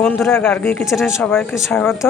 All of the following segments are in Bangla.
বন্ধুরা গার্গি কিচেনে সবাইকে স্বাগত।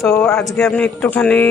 তো আজকে আমি একটুখানি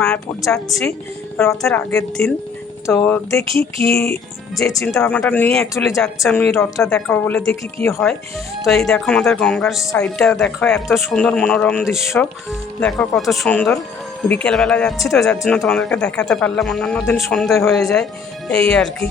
মায়াপুর যাচ্ছি, রথের আগের দিন। তো দেখি কি, যে চিন্তা ভাবনাটা নিয়ে অ্যাকচুয়ালি যাচ্ছে আমি, রথটা দেখাবো বলে দেখি কি হয়। তো এই দেখো আমাদের গঙ্গার সাইডটা দেখো এত সুন্দর মনোরম দৃশ্য। দেখো কত সুন্দর। বিকেলবেলা যাচ্ছি তো, যার জন্য তোমাদেরকে দেখাতে পারলাম। অন্যান্য দিন সন্ধে হয়ে যায়, এই আর কি।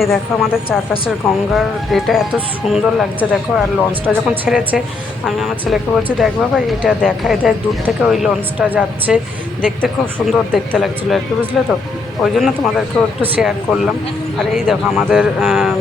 এই দেখো আমাদের চারপাশের গঙ্গার এটা এত সুন্দর লাগছে, দেখো, আর লঞ্চটা যখন ছেড়েছে, আমি আমার ছেলেকে বলছি, দেখ বাবা, এটা দেখায় দেয় দূর থেকে ওই লঞ্চটা যাচ্ছে। দেখতে খুব সুন্দর দেখতে লাগছিল আর কি, বুঝলে তো? ওই জন্য তোমাদেরকেও একটু শেয়ার করলাম। আর এই দেখো আমাদের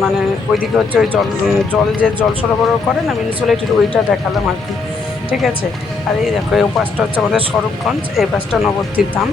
মানে ওইদিকে হচ্ছে ওই জল জল যে জল সরবরাহ করে না মিউনিসিপ্যালিটির ওইটা দেখালাম আর কি, ঠিক আছে? আর এই দেখো, এই পাশটা হচ্ছে আমাদের স্বরূপগঞ্জ, এই পাশটা নবদ্বীপ ধাম।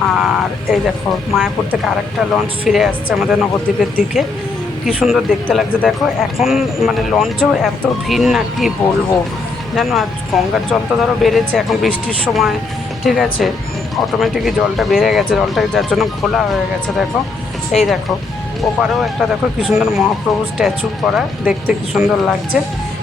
আর এই দেখো, মায়াপুর থেকে আরেকটা লঞ্চ ফিরে আসছে আমাদের নবদ্বীপের দিকে। কি সুন্দর দেখতে লাগছে, দেখো, এখন মানে লঞ্চেও এত ভিড় না, কি বলব? জানো আর গঙ্গার জল তো ধরো বেড়েছে, এখন বৃষ্টির সময়, ঠিক আছে? অটোমেটিকই জলটা বেড়ে গেছে, জলটা যার জন্য খোলা হয়ে গেছে, দেখো। এই দেখো, ওপারেও একটা, দেখো, কি সুন্দর মহাপ্রভু স্ট্যাচু করা, দেখতে কি সুন্দর লাগছে।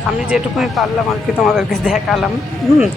আমি যেটুকুনি পারলাম আর কি তোমাদেরকে দেখালাম, হুম?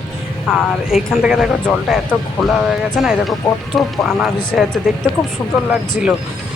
আর এইখান থেকে দেখো জলটা এত খোলা হয়ে গেছে না, এই দেখো কত পানা ভেসে আছে, দেখতে খুব সুন্দর লাগছিল।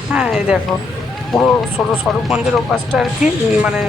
হ্যাঁ এই দেখো, পুরো সরু স্বরূপগঞ্জের ওপাশটা আর কি মানে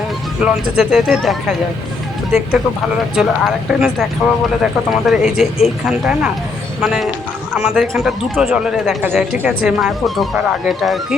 লঞ্চে যেতে যেতে দেখা যায়। তো দেখতে খুব ভালো লাগছিল। আর একটা জিনিস দেখাবো বলে দেখো তোমাদের, এই যে এইখানটায় না মানে আমাদের এখানটা দুটো জলেরে দেখা যায়, ঠিক আছে? মায়াপুর ঢোকার আগেটা আর কি।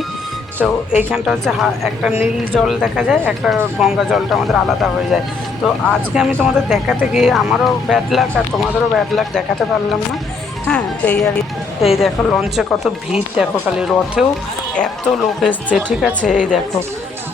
তো এইখানটা হচ্ছে একটা নীল জল দেখা যায়, একটা গঙ্গা জলটা আমাদের আলাদা হয়ে যায়। তো আজকে আমি তোমাদের দেখাতে গিয়ে আমারও ব্যাড লাক আর তোমাদেরও ব্যাড লাক দেখাতে পারলাম না। হ্যাঁ এই আর এই দেখো লঞ্চে কত ভিড় দেখো খালি, রথেও এত লোক এসছে, ঠিক আছে? এই দেখো,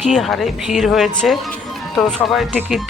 কি হারে ভিড় হয়েছে। তো সবাই টিকিট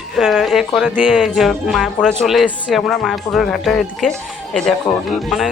এ করে দিয়ে যে মায়াপুরে চলে এসেছি আমরা, মায়াপুরের ঘাটের এদিকে। এই দেখো মানে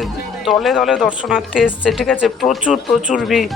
দলে দলে দর্শনার্থী এসছে, ঠিক আছে? প্রচুর প্রচুর ভিড়।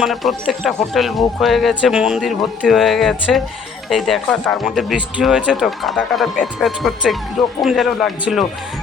মানে প্রত্যেকটা হোটেল বুক হয়ে গেছে, মন্দির ভর্তি হয়ে গেছে। এই দেখো তার মধ্যে বৃষ্টি হয়েছে তো, কাদা কাদা প্যাচ প্যাচ করছে, কীরকম যেন লাগছিল।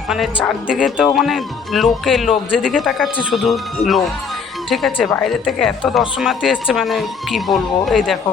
মানে চারদিকে তো মানে লোকে লোক, যেদিকে তাকাচ্ছে শুধু লোক, ঠিক আছে? বাইরে থেকে এত দর্শনার্থী এসছে মানে কি বলব? এই দেখো,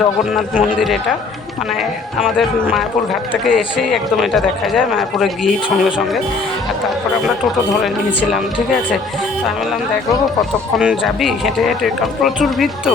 জগন্নাথ মন্দির এটা। মানে আমাদের মায়াপুর ঘাট থেকে এসেই একদম এটা দেখা যায়, মায়াপুরে গিয়ে সঙ্গে সঙ্গে। আর তারপরে আমরা টোটো ধরে নিয়েছিলাম, ঠিক আছে? তো আমি বললাম, দেখো কতক্ষণ যাবি? হেঁটে হেঁটে, কারণ প্রচুর ভিড় তো,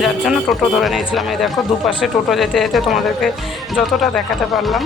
যার জন্য টোটো ধরে নিয়েছিলাম। এই দেখো, দুপাশে টোটো যেতে যেতে তোমাদেরকে যতটা দেখাতে পারলাম,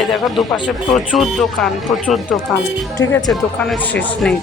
এই দেখো, দুপাশে প্রচুর দোকান প্রচুর দোকান, ঠিক আছে? দোকানের শেষ নেই,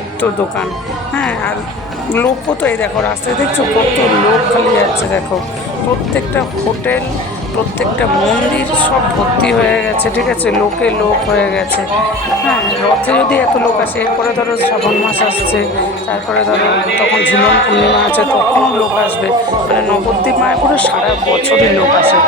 এত দোকান। হ্যাঁ আর লোকও তো এই দেখো, রাস্তায় দেখছ, কত লোক খালি যাচ্ছে, দেখো। প্রত্যেকটা হোটেল, প্রত্যেকটা মন্দির সব ভর্তি হয়ে গেছে, ঠিক আছে? লোকে লোক হয়ে গেছে। হ্যাঁ রথে যদি এত লোক আসে, এরপরে ধরো শ্রাবণ মাস আসছে, তারপরে ধরো তখন ঝুলন পূর্ণিমা আছে, তখন লোক আসবে। মানে নবদ্বীপ মায়াপুরে সারা বছরই লোক আসে,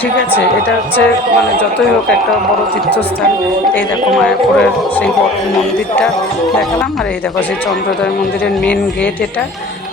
ঠিক আছে? এটা হচ্ছে মানে যতই হোক একটা বড় তীর্থস্থান। এই দেখো মায়াপুরের সেই মন্দিরটা দেখালাম। আর এই দেখো সেই চন্দ্রোদয় মন্দিরের মেন গেট এটা,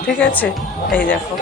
ঠিক আছে? এই দেখো।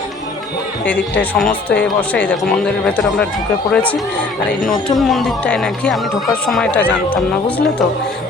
এই দিকটায় সমস্ত এ বসে এই দেখো মন্দিরের ভেতরে আমরা ঢুকে পড়েছি। আর এই নতুন মন্দিরটায় নাকি আমি ঢোকার সময়টা জানতাম না বুঝলে তো?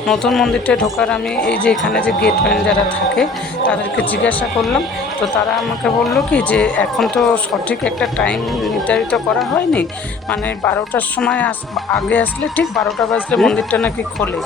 নতুন মন্দিরটায় ঢোকার আমি এই যে এখানে যে গেটম্যান যারা থাকে তাদেরকে জিজ্ঞাসা করলাম। তো তারা আমাকে বলল কি যে এখন তো সঠিক একটা টাইম নির্ধারিত করা হয়নি। মানে বারোটার সময় আস আগে আসলে ঠিক বারোটা বাজলে মন্দিরটা নাকি খোলে।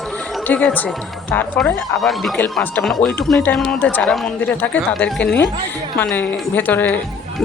ঠিক আছে। তারপরে আবার বিকেল পাঁচটা মানে ওইটুকুনি টাইমের মধ্যে যারা মন্দিরে থাকে তাদেরকে নিয়ে মানে ভেতরে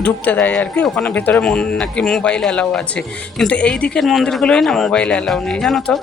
ঢুকতে দেয় আর কি। ওখানে ভেতরে নাকি মোবাইল অ্যালাউ আছে। কিন্তু এই দিকের মন্দিরগুলোই না মোবাইল অ্যালাউ নেই, জানো তো?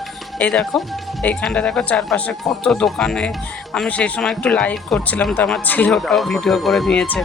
এই দেখো, এইখানটা দেখো, চারপাশে কত দোকানে। আমি সেই সময় একটু লাইভ করছিলাম তো আমার ছেলে ওটাও ভিডিও করে নিয়েছে।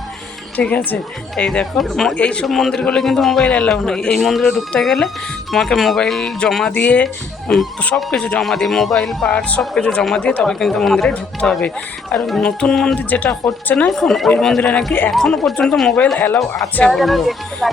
ঠিক আছে? এই দেখো এইসব মন্দিরগুলো কিন্তু মোবাইল অ্যালাউ নেই। এই মন্দিরে ঢুকতে গেলে তোমাকে মোবাইল জমা দিয়ে সব কিছু জমা দিয়ে মোবাইল পার্ট সব কিছু জমা দিয়ে তবে কিন্তু মন্দিরে ঢুকতে হবে। আর নতুন মন্দির যেটা হচ্ছে না এখন ওই মন্দিরে নাকি এখনও পর্যন্ত মোবাইল অ্যালাউ আছে বলল।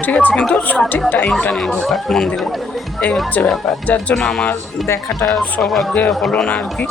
ঠিক আছে কিন্তু সঠিক টাইমটা নেই ঢোকার মন্দিরে। এই হচ্ছে ব্যাপার। যার জন্য আমার দেখাটা সৌভাগ্য হলো না আর কি।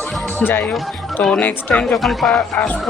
যাই হোক তো নেক্সট টাইম যখন পা আসব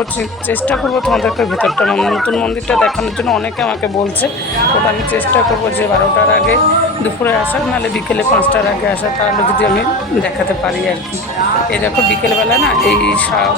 চেষ্টা করব তোমাদেরকে ভেতরটা নতুন মন্দিরটা দেখানোর জন্য। অনেকে আমাকে বলছে ওটা আমি চেষ্টা করব যে বারোটার আগে দুপুরে আসার, নাহলে বিকেলে পাঁচটার আগে আসার, তাহলে যদি আমি দেখাতে পারি আর কি। এই দেখো বিকেলবেলা না, এই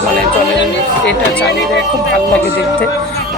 মানে জলের এটা চালিয়ে দেয়, খুব ভালো লাগে দেখতে।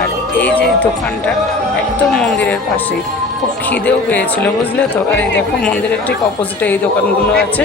আর এই যে দোকানটা, একদম মন্দিরের পাশেই। খুব খিদেও পেয়েছিল, বুঝলে তো? আর এই দেখো মন্দিরের ঠিক অপোজিটে এই দোকানগুলো আছে।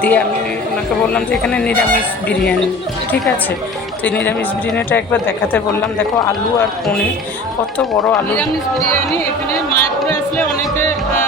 দিয়ে আমি ওনাকে বললাম যে, এখানে নিরামিষ বিরিয়ানি। ঠিক আছে? তো নিরামিষ বিরিয়ানিটা একবার দেখাতে বললাম। দেখো আলু আর পনির, কত বড় আলু। নিরামিষ বিরিয়ানি, এখানে মায়াপুরে আসলে অনেকে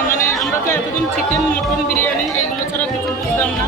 মানে আমরা তো এতদিন চিকেন মটন বিরিয়ানি এইগুলো ছাড়া কিছু বুঝতাম না।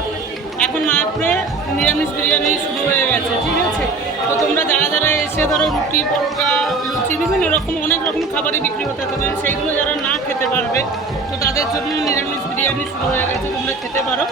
এখন মায়াপুরে নিরামিষ বিরিয়ানি শুরু হয়ে গেছে, ঠিক আছে? তো তোমরা যারা যারা এসে ধরো রুটি, পরোটা, লুচি, বিভিন্ন রকম, অনেক রকম খাবারই বিক্রি হতে থাকে সেইগুলো যারা না খেতে পারবে, তো তাদের জন্য নিরামিষ বিরিয়ানি শুরু হয়ে গেছে, তোমরা খেতে পারো।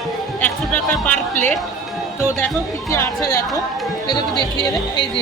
একশো টাকা পার প্লেট তো দেখো কী কী আছে, দেখো। একটু দেখিয়ে দেবে। এই যে।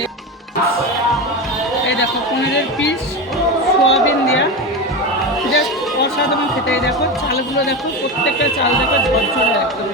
এই দেখো, পনিরের পিস, সোয়াবিন দেওয়া জাস্ট অসাধারণ খেতে। দেখো, চালগুলো দেখো, প্রত্যেকটা চাল দেখো ঝরঝরে একদম।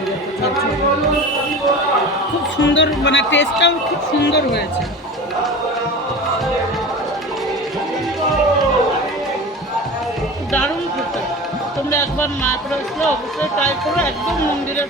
খুব সুন্দর মানে টেস্টটাও খুব সুন্দর হয়েছে। দারুণ তোমরা একবার মায়াপুরে আসলে অবশ্যই ট্রাই করো, একদম মন্দিরের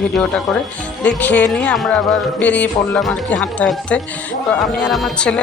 ভিডিওটা করে। দিয়ে খেয়ে নিয়ে আমরা আবার বেরিয়ে পড়লাম আর কি হাঁটতে হাঁটতে। তো আমি আর আমার ছেলে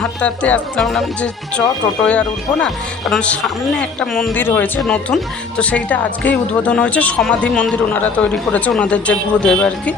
হাঁটতে হাঁটতে আসতে বললাম যে চ, টোটোয় আর উঠবো না। কারণ সামনে একটা মন্দির হয়েছে নতুন। তো সেইটা আজকেই উদ্বোধন হয়েছে। সমাধি মন্দির ওনারা তৈরি করেছে। ওনাদের যে গুরুদেব আর কি,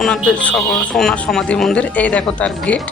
ওনাদের ওনার সমাধি মন্দির। এই দেখো তার গেট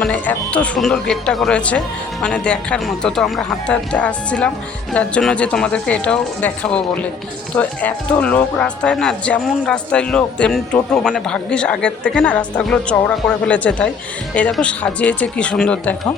মানে এত সুন্দর গেটটা করেছে মানে দেখার মতো। তো আমরা হাঁটতে হাঁটতে আসছিলাম, যার জন্য যে তোমাদেরকে এটাও দেখাবো বলে। তো এত লোক রাস্তায় না, যেমন রাস্তায় লোক, তেমনি টোটো মানে ভাগ্যিস আগের থেকে না রাস্তাগুলো চওড়া করে ফেলেছে তাই। এই দেখো সাজিয়েছে কি সুন্দর, দেখো।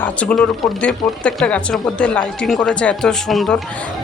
গাছগুলোর উপর দিয়ে, প্রত্যেকটা গাছের উপর দিয়ে লাইটিং করেছে, এত সুন্দর।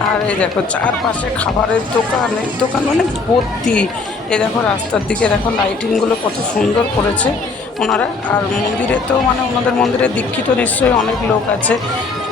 আর এই দেখো চারপাশে খাবারের দোকান দোকান মানে ভর্তি। এ দেখো রাস্তার দিকে দেখো লাইটিংগুলো কত সুন্দর করেছে। ওনারা আর মন্দিরে তো মানে ওনাদের মন্দিরে দীক্ষিত নিশ্চয়ই অনেক লোক আছে।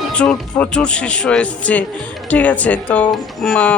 প্রচুর প্রচুর শিষ্য এসছে। ঠিক আছে? তো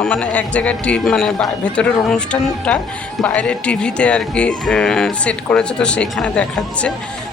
মানে এক জায়গায় টি মানে ভেতরের অনুষ্ঠানটা বাইরে টিভিতে আর কি সেট করেছে, তো সেইখানে দেখাচ্ছে।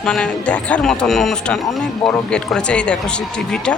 মানে দেখার মতন অনুষ্ঠান, অনেক বড় গেট করেছে। এই দেখো সেই টিভিটা,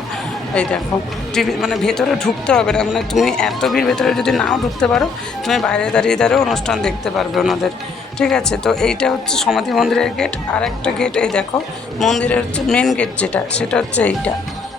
এই দেখো। টিভি মানে ভেতরে ঢুকতে হবে না। মানে তুমি এত ভিড় ভেতরে যদি নাও ঢুকতে পারো, তুমি বাইরে দাঁড়িয়ে দাঁড়িয়ে অনুষ্ঠান দেখতে পারবে ওনাদের। ঠিক আছে, তো এইটা হচ্ছে সমাধি মন্দিরের গেট আর একটা গেট এই দেখো, মন্দিরের হচ্ছে মেন গেট যেটা, সেটা হচ্ছে এইটা,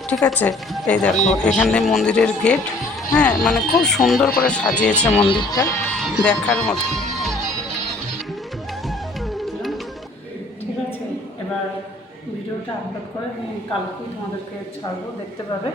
ঠিক আছে? এই দেখো, এখানে মন্দিরের গেট হ্যাঁ মানে খুব সুন্দর করে সাজিয়েছে মন্দিরটা, দেখার মতো। ঠিক আছে, এবার ভিডিওটা আপলোড করে কালকেই তোমাদেরকে ছাড়বো, দেখতে পাবে।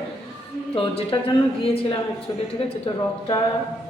তো যেটার জন্য গিয়েছিলাম অ্যাকচুয়ালি ঠিক আছে, তো রথটা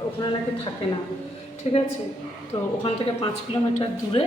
ওখানে নাকি থাকে না। ঠিক আছে? তো ওখান থেকে পাঁচ কিলোমিটার দূরে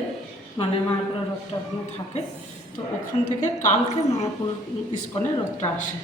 মানে মায়াপুরের রথটা ওখানে থাকে। তো ওখান থেকে কালকে মায়াপুর ইস্কনের রথটা আসে।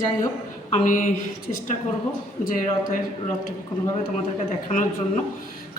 যাই হোক, আমি চেষ্টা করব যে রথের, রথটাকে কোনোভাবে তোমাদেরকে দেখানোর জন্য।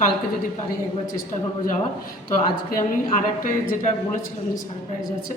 কালকে যদি পারি একবার চেষ্টা করব যাওয়ার। তো আজকে আমি আর একটা যেটা বলেছিলাম যে সারপ্রাইজ আছে,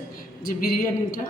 যে বিরিয়ানিটা,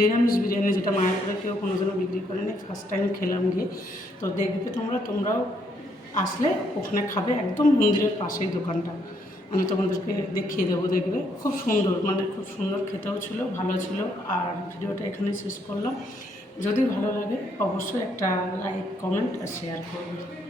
নিরামিষ বিরিয়ানি যেটা মায়াপুরে কেউ কোনো জন্য বিক্রি করেনি ফার্স্ট টাইম খেলাম গিয়ে। তো দেখবে তোমরা, তোমরাও আসলে ওখানে খাবে একদম মন্দিরের পাশেই দোকানটা। আমি তোমাদেরকে দেখিয়ে দেবো, দেখবে। খুব সুন্দর মানে খুব সুন্দর, খেতেও ছিল, ভালো ছিল। আর ভিডিওটা এখানে শেষ করলাম। যদি ভালো লাগে, অবশ্যই একটা লাইক কমেন্ট আর শেয়ার করবে।